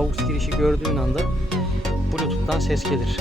AUX girişi gördüğün anda Bluetooth'tan ses gelir.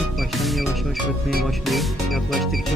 İlk baştan yavaş yavaş ötmeye başlıyor. Yaklaştıkça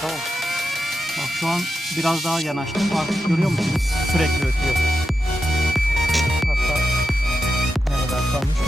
Tamam. Bak şu an biraz daha yanaştım. Artık görüyor musunuz? Sürekli ötüyor. Hatta ne kadar kalmış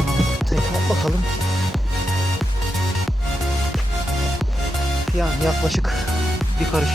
tekrar bakalım. Yani yaklaşık bir karış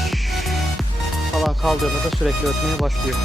falan kaldığında da sürekli ötmeye başlıyor.